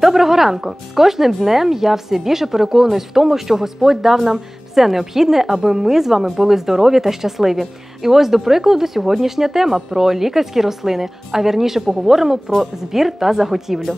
Доброго ранку! З кожним днем я все більше переконуюсь в тому, що Господь дав нам все необхідне, аби ми з вами були здорові та щасливі. І ось до прикладу сьогоднішня тема про лікарські рослини, а вірніше поговоримо про збір та заготівлю.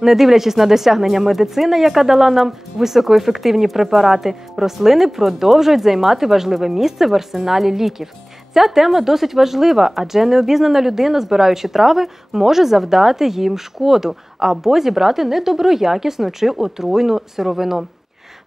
Не дивлячись на досягнення медицини, яка дала нам високоефективні препарати, рослини продовжують займати важливе місце в арсеналі ліків. Ця тема досить важлива, адже необізнана людина, збираючи трави, може завдати їм шкоду або зібрати недоброякісну чи отруйну сировину.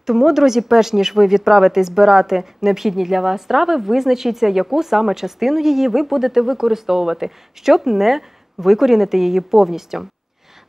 Тому, друзі, перш ніж ви відправитесь збирати необхідні для вас трави, визначіться, яку саме частину її ви будете використовувати, щоб не викорінити її повністю.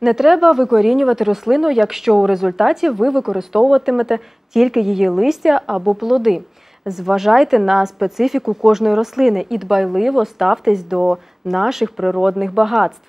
Не треба викорінювати рослину, якщо у результаті ви використовуватимете тільки її листя або плоди. Зважайте на специфіку кожної рослини і дбайливо ставтесь до наших природних багатств.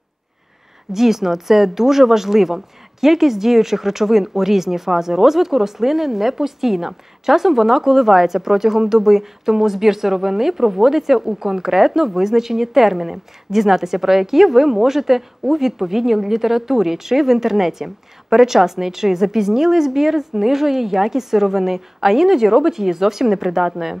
Дійсно, це дуже важливо. Кількість діючих речовин у різні фази розвитку рослини не постійна. Часом вона коливається протягом доби, тому збір сировини проводиться у конкретно визначені терміни, дізнатися про які ви можете у відповідній літературі чи в інтернеті. Перечасний чи запізнілий збір знижує якість сировини, а іноді робить її зовсім непридатною.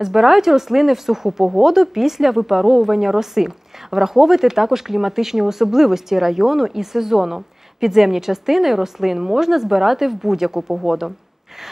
Збирають рослини в суху погоду після випаровування роси. Враховуйте також кліматичні особливості району і сезону. Підземні частини рослин можна збирати в будь-яку погоду.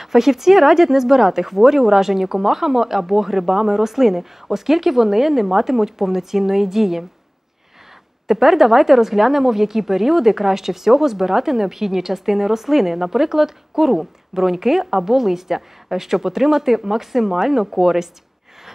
Фахівці радять не збирати хворі, уражені комахами або грибами рослини, оскільки вони не матимуть повноцінної дії. Тепер давайте розглянемо, в які періоди краще всього збирати необхідні частини рослини, наприклад, кору, бруньки або листя, щоб отримати максимальну користь.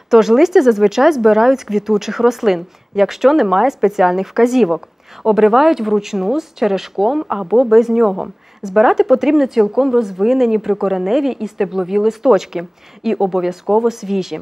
Тож листя зазвичай збирають з квітучих рослин, якщо немає спеціальних вказівок. Обривають вручну з черешком або без нього. Збирати потрібно цілком розвинені прикореневі і стеблові листочки, і обов'язково свіжі.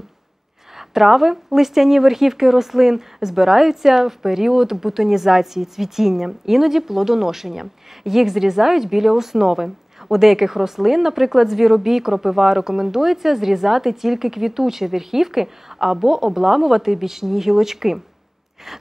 Трави, листяні верхівки рослин, збираються в період бутонізації, цвітіння, іноді плодоношення. Їх зрізають біля основи. У деяких рослин, наприклад, звіробій, кропива, рекомендується зрізати тільки квітучі верхівки або обламувати бічні гілочки.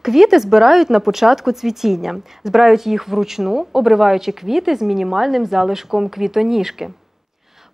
Квіти збирають на початку цвітіння, збирають їх вручну, обриваючи квіти з мінімальним залишком квітоніжки.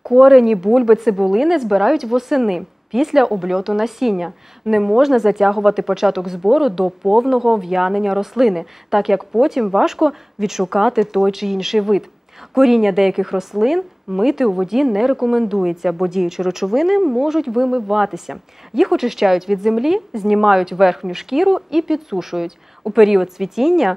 Корені, бульби, цибулини збирають восени після обльоту насіння. Не можна затягувати початок збору до повного в'янення рослини, так як потім важко відшукати той чи інший вид. Коріння деяких рослин мити у воді не рекомендується, бо діючі речовини можуть вимиватися. Їх очищають від землі, знімають верхню шкіру і підсушують. У період цвітіння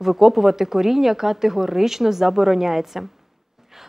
викопувати коріння категорично забороняється.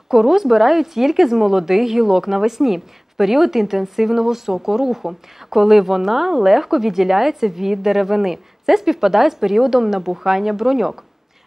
Кору збирають тільки з молодих гілок навесні, в період інтенсивного сокоруху, коли вона легко відділяється від деревини. Це співпадає з періодом набухання броньок,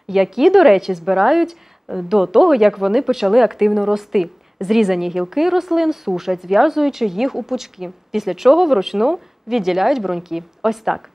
які, до речі, збирають до того, як вони почали активно рости. Зрізані гілки рослин сушать, зв'язуючи їх у пучки, після чого вручну відділяють бруньки. Ось так.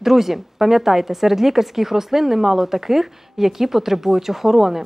Друзі, пам'ятайте, серед лікарських рослин немало таких, які потребують охорони.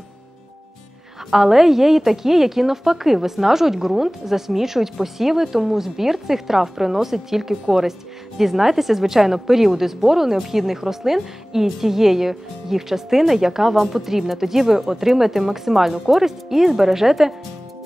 Але є і такі, які навпаки виснажують ґрунт, засмічують посіви, тому збір цих трав приносить тільки користь. Дізнайтеся, звичайно, періоди збору необхідних рослин і тієї їх частини, яка вам потрібна. Тоді ви отримаєте максимальну користь і збережете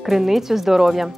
криницю здоров'я.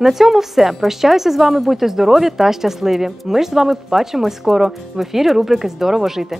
На цьому все. Прощаюся з вами, будьте здорові та щасливі. Ми ж з вами побачимось скоро в ефірі рубрики Здорово жити.